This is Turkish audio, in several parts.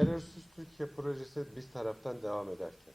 Terörsüz Türkiye projesi bir taraftan devam ederken,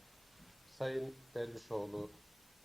Sayın Dervişoğlu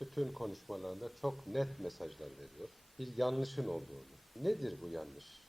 bütün konuşmalarında çok net mesajlar veriyor. Bir yanlışın olduğunu. Nedir bu yanlış?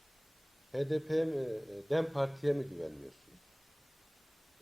HDP'ye mi, e, DEM Parti'ye mi güvenmiyorsunuz?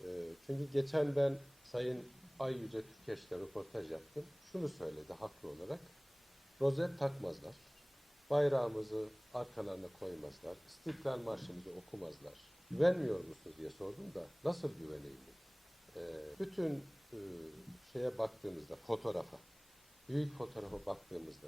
E, Çünkü geçen ben Sayın Ay Yüce Türkeş'le röportaj yaptım. Şunu söyledi haklı olarak. Rozet takmazlar. Bayrağımızı arkalarına koymazlar. İstiklal Marşımızı okumazlar. Güvenmiyor musunuz diye sordum nasıl güveneyim? Ee, bütün e, şeye baktığımızda, fotoğrafa, büyük fotoğrafa baktığımızda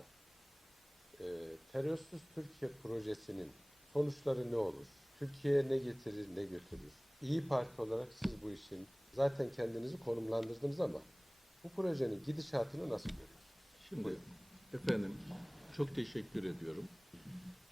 e, terörsüz Türkiye projesinin sonuçları ne olur? Türkiye'ye ne getirir, ne götürür? İyi Parti olarak siz bu işin zaten kendinizi konumlandırdınız ama bu projenin gidişatını nasıl görüyorsunuz? Şimdi Buyurun. efendim çok teşekkür ediyorum.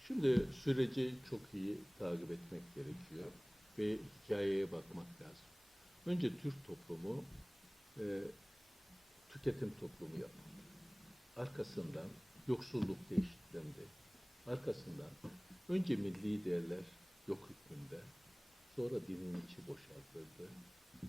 Şimdi süreci çok iyi takip etmek gerekiyor ve hikayeye bakmak lazım. Önce Türk toplumu e, tüketim toplumu yapıldı. Arkasından yoksulluk değişiklendi. Arkasından önce milli değerler yok hükmünde, sonra dinin içi boşaltıldı.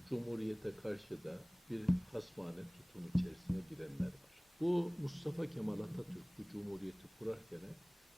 Cumhuriyete karşı da bir hasmane tutum içerisine girenler var. Bu Mustafa Kemal Atatürk bu cumhuriyeti kurarken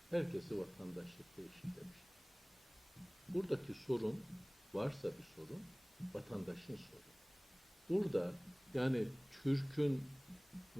herkesi vatandaşlıkla eşitlemiş. Buradaki sorun varsa bir sorun vatandaşın sorunu. Burada yani Türk'ün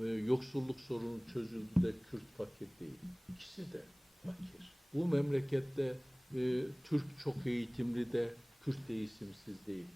e, yoksulluk sorunu çözüldü de Kürt fakir değil. İkisi de fakir. Bu memlekette e, Türk çok eğitimli de Kürt de eğitimsiz değil.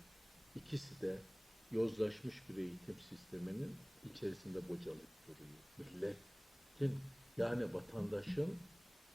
İkisi de yozlaşmış bir eğitim sisteminin içerisinde bocalayıp duruyor. Milletin yani vatandaşın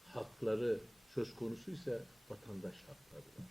hakları söz konusuysa vatandaş hakları.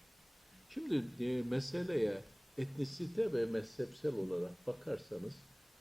Şimdi e, meseleye etnisite ve mezhepsel olarak bakarsanız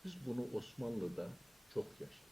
biz bunu Osmanlı'da çok yaşadık.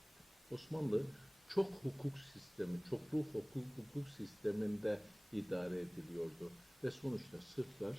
Osmanlı çok hukuk sistemi, çoklu hukuk, hukuk sisteminde idare ediliyordu. Ve sonuçta Sırplar,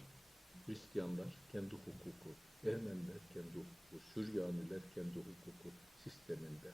Hristiyanlar kendi hukuku, Ermeniler kendi hukuku, Süryaniler kendi hukuku sisteminde.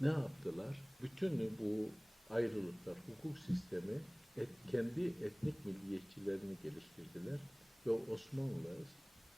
Ne yaptılar? Bütün bu ayrılıklar, hukuk sistemi et, kendi etnik milliyetçilerini geliştirdiler ve Osmanlı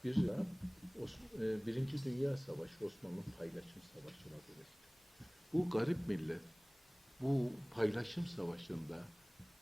bir Os- e, Birinci Dünya Savaşı Osmanlı paylaşım savaşına dönüştü. Bu garip millet bu paylaşım savaşında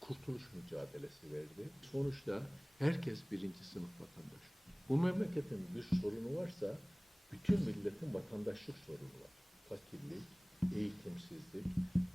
kurtuluş mücadelesi verdi. Sonuçta herkes birinci sınıf vatandaş. Bu memleketin bir sorunu varsa bütün milletin vatandaşlık sorunu var. Fakirlik, eğitimsizlik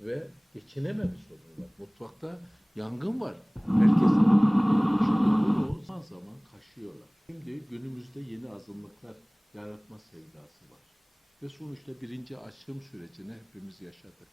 ve geçinememe sorunu var. Mutfakta yangın var. Herkes Şimdi bunu zaman zaman kaşıyorlar. Şimdi günümüzde yeni azınlıklar yaratma sevdası var. Ve sonuçta birinci aşım sürecini hepimiz yaşadık.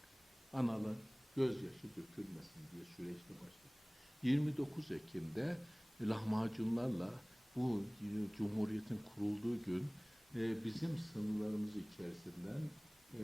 Analar gözyaşı dökülmesin diye süreçte başladı. 29 Ekim'de lahmacunlarla bu Cumhuriyet'in kurulduğu gün e, bizim sınırlarımız içerisinden e,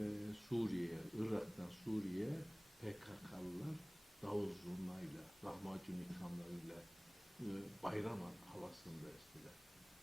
Suriye'ye, Irak'tan Suriye'ye PKK'lılar davul zurnayla, lahmacun ikramlarıyla e, bayram havasında estiler.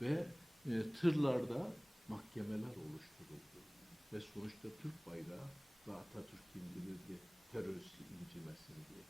Ve e, tırlarda mahkemeler oluşturuldu. Ve sonuçta Türk bayrağı ve Atatürk indirildi terörist incimesin diye.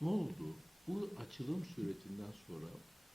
Ne oldu? Bu açılım sürecinden sonra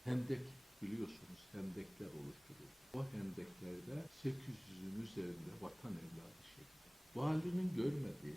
hendek biliyorsunuz hendekler oluşturuldu. O hendeklerde 800'ün üzerinde vatan evladı. Valinin görmediği,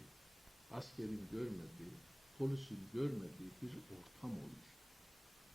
askerin görmediği, polisin görmediği bir ortam olmuş.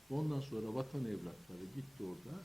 Ondan sonra vatan evlatları gitti orada.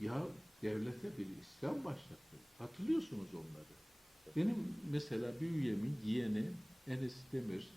Ya devlete bir İslam başlattı. Hatırlıyorsunuz onları. Benim mesela büyüyemin yeğeni Enes Demir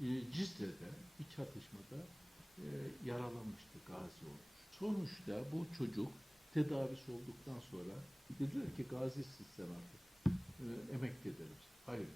e, Cizre'de bir çatışmada e, yaralanmıştı, gazi olmuş. Sonuçta bu çocuk tedavisi olduktan sonra dediler ki gazisin sen artık. E, emekli ederiz. Hayır.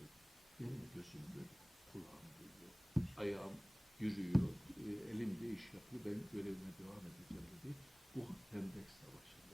Benim gözüm görüyor, kulağım duyuyor, ayağım yürüyor, e, elimde iş yapıyor, ben görevime devam edeceğim dedi. Bu Hendek Savaşı'nda.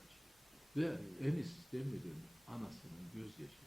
Ve Enis Demir'in anasının gözyaşı,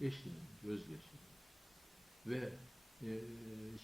eşinin gözyaşı ve e,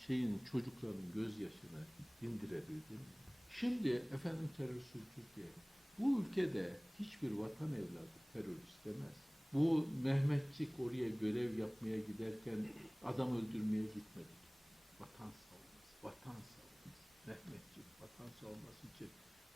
şeyin çocukların gözyaşını dindirebildim. Şimdi efendim terörsüz Türkiye. Bu ülkede hiçbir vatan evladı terör istemez. Bu Mehmetçik oraya görev yapmaya giderken adam öldürmeye gitmedik. Vatan savunması, vatan savunması. Mehmetçik vatan savunması için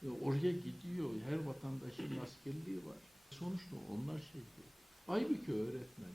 e, oraya gidiyor. Her vatandaşın askerliği var. Sonuçta onlar şehit ediyor. Aybüke öğretmen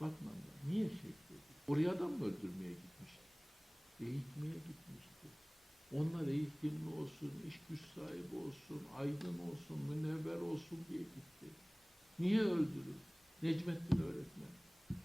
Batman'da niye şehit ediyor? Oraya adam mı öldürmeye gitmişti? Eğitmeye gitmişti. Onlar eğitimli olsun, iş güç sahibi olsun, aydın olsun, münevver olsun diye gitti. Niye öldürür? Necmettin öğretmen.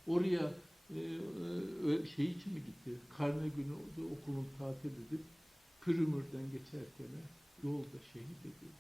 Oraya e, e, şey için mi gitti? Karne günü okulun tatil edip Pürümür'den geçerken yolda şehit ediyor.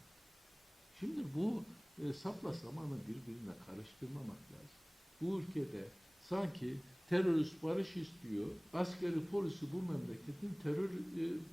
Şimdi bu e, sapla samanı birbirine karıştırmamak lazım. Bu ülkede sanki terörist barış istiyor, askeri polisi bu memleketin terör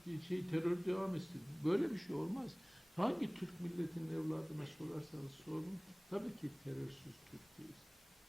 e, şey terör devam etsin. Böyle bir şey olmaz. Hangi Türk milletinin evladına sorarsanız sorun, tabii ki terörsüz Türkiye'yiz.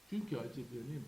Çünkü acı benim.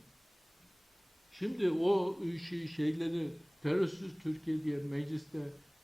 Şimdi o şey, şeyleri terörsüz Türkiye diye mecliste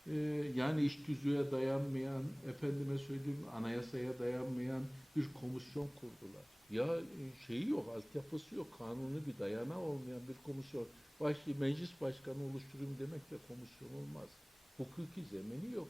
e, yani iş tüzüğe dayanmayan, efendime söyleyeyim anayasaya dayanmayan bir komisyon kurdular. Ya e, şeyi yok, altyapısı yok, kanuni bir dayanağı olmayan bir komisyon. Baş, meclis başkanı oluşturayım demekle komisyon olmaz. Hukuki zemini yok.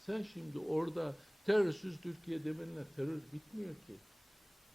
Sen şimdi orada terörsüz Türkiye demenle terör bitmiyor ki.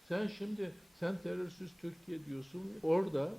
Sen şimdi sen terörsüz Türkiye diyorsun. Orada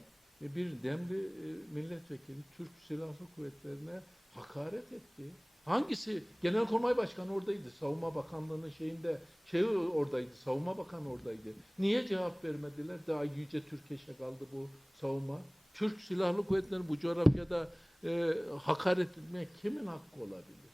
e, bir demli e, milletvekili Türk Silahlı Kuvvetlerine hakaret etti. Hangisi? Genelkurmay Başkanı oradaydı. Savunma Bakanlığı'nın şeyinde şey oradaydı. Savunma Bakanı oradaydı. Niye cevap vermediler? Daha yüce Türkeş'e kaldı bu savunma. Türk Silahlı Kuvvetleri'nin bu coğrafyada e, hakaret etmeye kimin hakkı olabilir?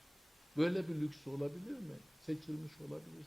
Böyle bir lüks olabilir mi? Seçilmiş olabilir.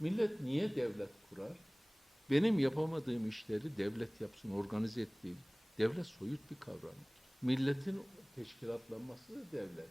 Millet niye devlet kurar? Benim yapamadığım işleri devlet yapsın, organize ettiğim. Devlet soyut bir kavram. Milletin teşkilatlanması da devlet.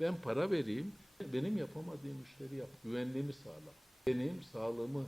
Ben para vereyim, benim yapamadığım işleri yap. Güvenliğimi sağla. Benim sağlığımı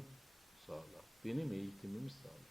sağla. Benim eğitimimi sağla.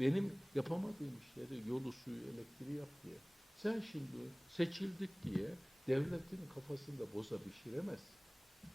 Benim yapamadığım işleri, yolu, suyu, elektriği yap diye. Sen şimdi seçildik diye devletin kafasında boza pişiremezsin.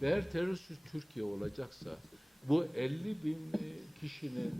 Eğer terörsüz Türkiye olacaksa bu 50 bin kişinin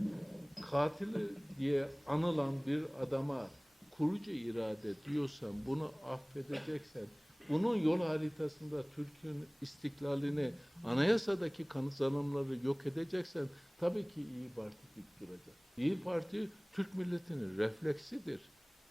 katili diye anılan bir adama kurucu irade diyorsan, bunu affedeceksen, bunun yol haritasında Türk'ün istiklalini, anayasadaki kazanımları yok edeceksen, tabii ki İyi Parti dik duracak. İyi Parti, Türk milletinin refleksidir.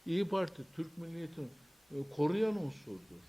İyi Parti, Türk milletini e, koruyan unsurdur.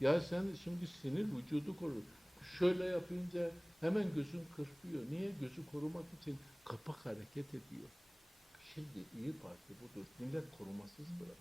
Ya sen şimdi sinir vücudu korur. Şöyle yapınca hemen gözün kırpıyor. Niye? Gözü korumak için kapak hareket ediyor. Şimdi İyi Parti budur. Millet korumasız bırak.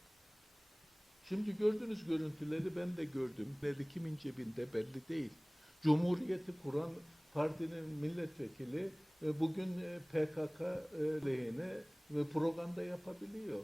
Şimdi gördüğünüz görüntüleri ben de gördüm. Belli kimin cebinde belli değil. Cumhuriyeti kuran partinin milletvekili e, bugün e, PKK e, lehine ve propaganda yapabiliyor.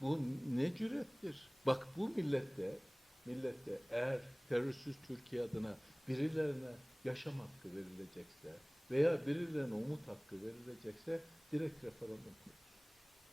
Bu ne cürettir? Bak bu millette, millette eğer terörsüz Türkiye adına birilerine yaşam hakkı verilecekse veya birilerine umut hakkı verilecekse direkt referandum.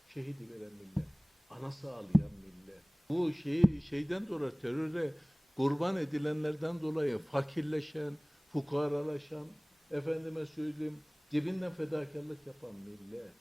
Şehidi veren millet, anası ağlayan millet. Bu şeyi şeyden dolayı teröre kurban edilenlerden dolayı fakirleşen, fukaralaşan, efendime söyleyeyim cebinden fedakarlık yapan millet.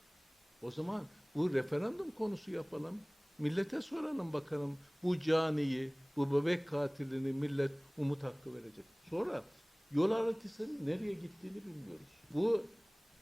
O zaman bu referandum konusu yapalım. Millete soralım bakalım bu caniyi, bu bebek katilini millet umut hakkı verecek. Sonra yol haritasının nereye gittiğini bilmiyoruz. Bu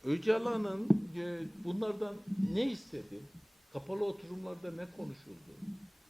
Öcalan'ın e, bunlardan ne istedi? Kapalı oturumlarda ne konuşuldu?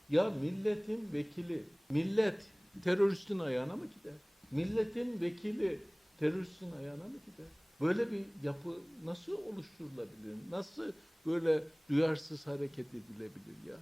Ya milletin vekili, millet teröristin ayağına mı gider? Milletin vekili teröristin ayağına mı gider? Böyle bir yapı nasıl oluşturulabilir? Nasıl böyle duyarsız hareket edilebilir ya?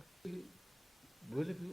Böyle bir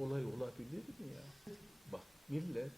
olay olabilir mi ya? Bak millet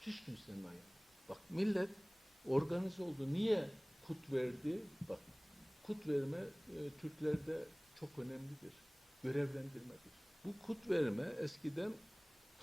hiç kimsenin ayağı. Bak millet organize oldu. Niye kut verdi? Bak kut verme e, Türklerde çok önemlidir. Görevlendirmedir. Bu kut verme eskiden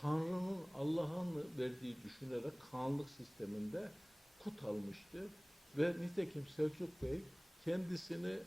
Tanrı'nın Allah'ın verdiği düşünerek kanlık sisteminde kut almıştı. Ve nitekim Selçuk Bey kendisini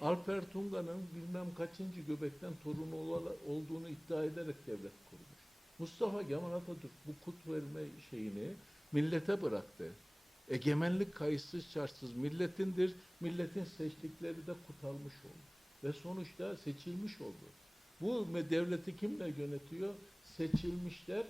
Alper Tunga'nın bilmem kaçıncı göbekten torunu olduğunu iddia ederek devlet kurmuş. Mustafa Kemal Atatürk bu kut verme şeyini millete bıraktı. Egemenlik kayıtsız şartsız milletindir. Milletin seçtikleri de kut almış oldu. Ve sonuçta seçilmiş oldu. Bu devleti kimle yönetiyor? Seçilmişler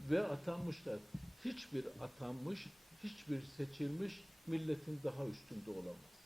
ve atanmışlar. Hiçbir atanmış hiçbir seçilmiş milletin daha üstünde olamaz.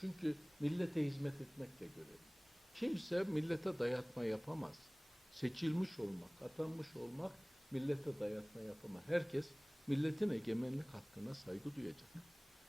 Çünkü millete hizmet etmekle görevli. Kimse millete dayatma yapamaz. Seçilmiş olmak, atanmış olmak millete dayatma yapamaz. Herkes milletin egemenlik hakkına saygı duyacak.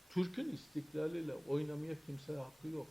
Türk'ün istiklaliyle oynamaya kimse hakkı yok.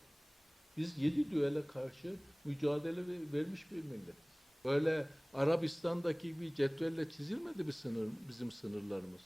Biz yedi düele karşı mücadele ve- vermiş bir milletiz. Öyle Arabistan'daki bir cetvelle çizilmedi bir sınır, bizim sınırlarımız.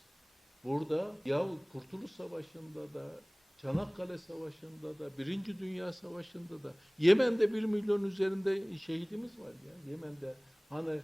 Burada ya Kurtuluş Savaşı'nda da, Çanakkale Savaşı'nda da, Birinci Dünya Savaşı'nda da, Yemen'de bir milyon üzerinde şehidimiz var ya. Yemen'de hani e,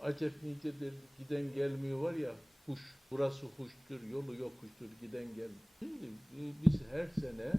acep nicedir giden gelmiyor var ya, huş, burası huştur, yolu yokuştur, giden gelmiyor. Şimdi e, biz her sene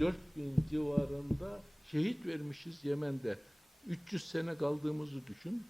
4000 civarında şehit vermişiz Yemen'de. 300 sene kaldığımızı düşün.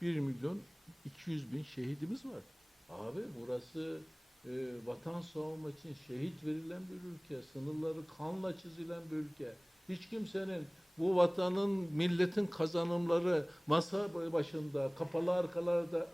1 milyon 200 bin şehidimiz var. Abi burası e, vatan savunma için şehit verilen bir ülke. Sınırları kanla çizilen bir ülke. Hiç kimsenin bu vatanın, milletin kazanımları masa başında, kapalı arkalarda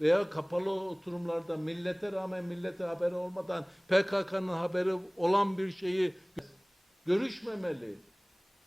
veya kapalı oturumlarda millete rağmen millete haberi olmadan PKK'nın haberi olan bir şeyi görüşmemeli.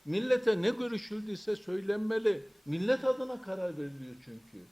Millete ne görüşüldüyse söylenmeli. Millet adına karar veriliyor çünkü.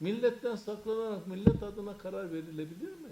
Milletten saklanarak millet adına karar verilebilir mi?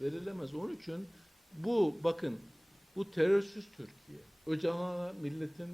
Verilemez. Onun için bu bakın bu terörsüz Türkiye. Öcalan'a milletin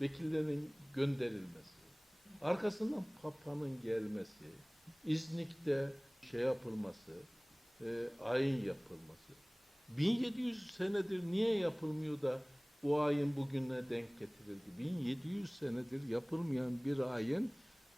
vekillerinin gönderilmesi. Arkasından Papa'nın gelmesi. İznik'te şey yapılması, e, ayin yapılması. 1700 senedir niye yapılmıyor da bu ayin bugüne denk getirildi? 1700 senedir yapılmayan bir ayin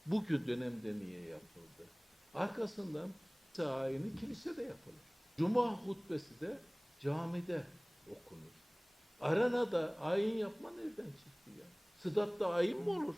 bugün dönemde niye yapıldı? Arkasından ayini kilisede yapılır. Cuma hutbesi de camide okunur. Arenada ayin yapma nereden çıktı ya? Sıdat'ta ayin mi olur?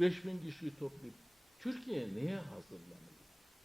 5000 kişiyi toplayıp Türkiye neye hazırlanıyor?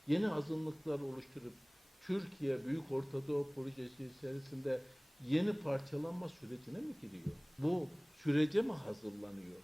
Yeni azınlıklar oluşturup Türkiye Büyük Ortadoğu Projesi içerisinde yeni parçalanma sürecine mi gidiyor? Bu sürece mi hazırlanıyor?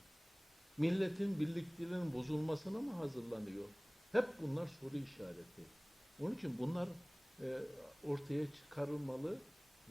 Milletin birlikteliğinin bozulmasına mı hazırlanıyor? Hep bunlar soru işareti. Onun için bunlar e, ortaya çıkarılmalı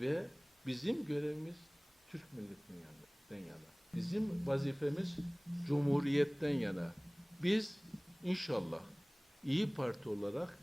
ve bizim görevimiz Türk milletinin yanından yana. Bizim vazifemiz Cumhuriyet'ten yana. Biz inşallah İyi Parti olarak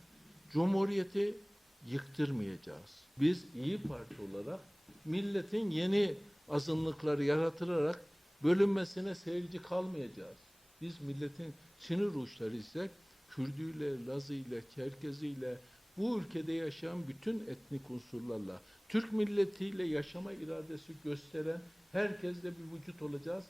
Cumhuriyeti yıktırmayacağız. Biz İyi Parti olarak milletin yeni azınlıkları yaratılarak bölünmesine seyirci kalmayacağız. Biz milletin sinir uçları ise Kürdüyle, Lazıyla, Çerkeziyle, bu ülkede yaşayan bütün etnik unsurlarla, Türk milletiyle yaşama iradesi gösteren herkesle bir vücut olacağız.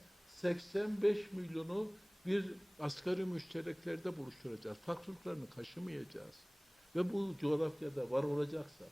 85 milyonu bir asgari müştereklerde buluşturacağız. Farklılıklarını kaşımayacağız. Ve bu coğrafyada var olacaksak,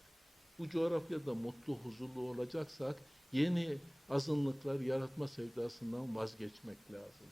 bu coğrafyada mutlu, huzurlu olacaksak yeni azınlıklar yaratma sevdasından vazgeçmek lazım.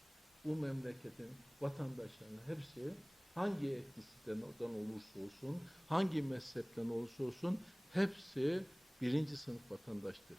Bu memleketin vatandaşlarının hepsi hangi etnisiten olursa olsun, hangi mezhepten olursa olsun hepsi birinci sınıf vatandaştır.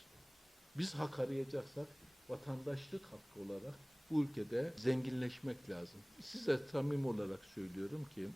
Biz hak arayacaksak vatandaşlık hakkı olarak bu ülkede zenginleşmek lazım. Size samimi olarak söylüyorum ki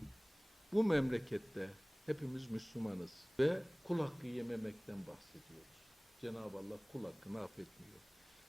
bu memlekette hepimiz Müslümanız ve kul hakkı yememekten bahsediyoruz. Cenab-ı Allah kul hakkını affetmiyor.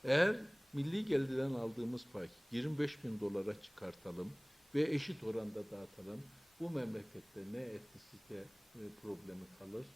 Eğer milli gelirden aldığımız pay 25 bin dolara çıkartalım ve eşit oranda dağıtalım, bu memlekette ne etnisite e, problemi kalır,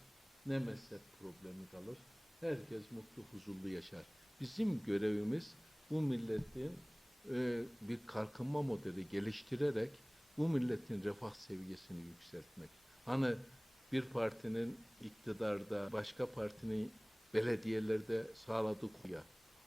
ne mezhep problemi kalır. Herkes mutlu, huzurlu yaşar. Bizim görevimiz bu milletin e, bir kalkınma modeli geliştirerek bu milletin refah seviyesini yükseltmek. Hani bir partinin iktidarda, başka partinin belediyelerde sağladığı ya,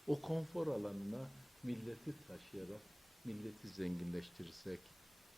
o konfor alanına milleti taşıyarak milleti zenginleştirirsek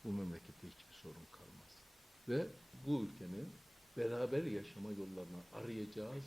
bu memlekette hiçbir sorun kalmaz. Ve bu ülkenin beraber yaşama yollarını arayacağız,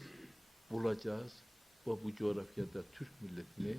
bulacağız ve bu coğrafyada Türk milletini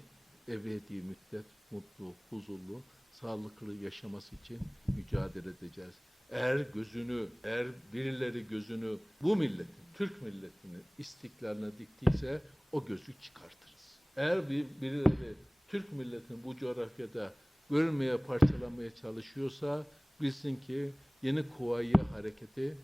ebedi müddet mutlu, huzurlu, sağlıklı yaşaması için mücadele edeceğiz. Eğer gözünü, eğer birileri gözünü bu milletin, Türk milletinin istiklaline diktiyse o gözü çıkartırız. Eğer bir, birileri Türk milletinin bu coğrafyada bölmeye, parçalamaya çalışıyorsa bilsin ki yeni kuvayi hareketi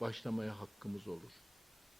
başlamaya hakkımız olur.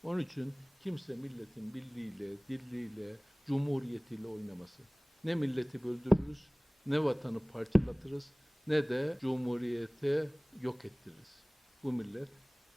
Onun için kimse milletin birliğiyle, dirliğiyle, cumhuriyetiyle oynamasın. Ne milleti böldürürüz, ne vatanı parçalatırız, ne de cumhuriyete yok ettiririz. Bu millet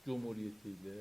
cumhuriyetiyle,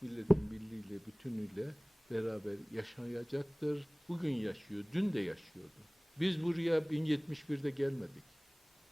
milletin birliğiyle, bütünüyle beraber yaşayacaktır. Bugün yaşıyor, dün de yaşıyordu. Biz buraya 1071'de gelmedik.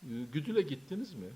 Ee, Güdül'e gittiniz mi?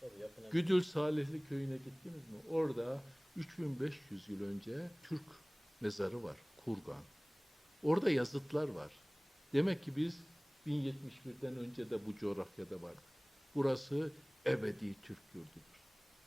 Tabii Güdül Salihli köyüne gittiniz mi? Orada 3500 yıl önce Türk mezarı var, Kurgan. Orada yazıtlar var. Demek ki biz 1071'den önce de bu coğrafyada vardık. Burası ebedi Türk yurdudur.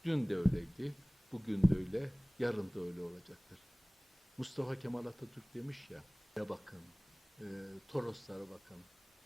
Dün de öyleydi, bugün de öyle, yarın da öyle olacaktır. Mustafa Kemal Atatürk demiş ya, ya bakın, e, Toroslara bakın.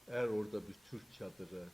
Eğer orada bir Türk çadırı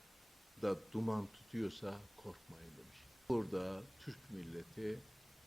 da duman tutuyorsa korkmayın demiş. Burada Türk milleti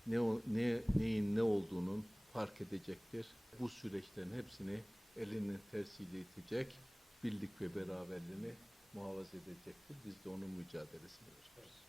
ne, ne neyin ne olduğunun fark edecektir. Bu süreçlerin hepsini elinin tersiyle itecek, birlik ve beraberliğini muhafaza edecektir. Biz de onun mücadelesini vereceğiz.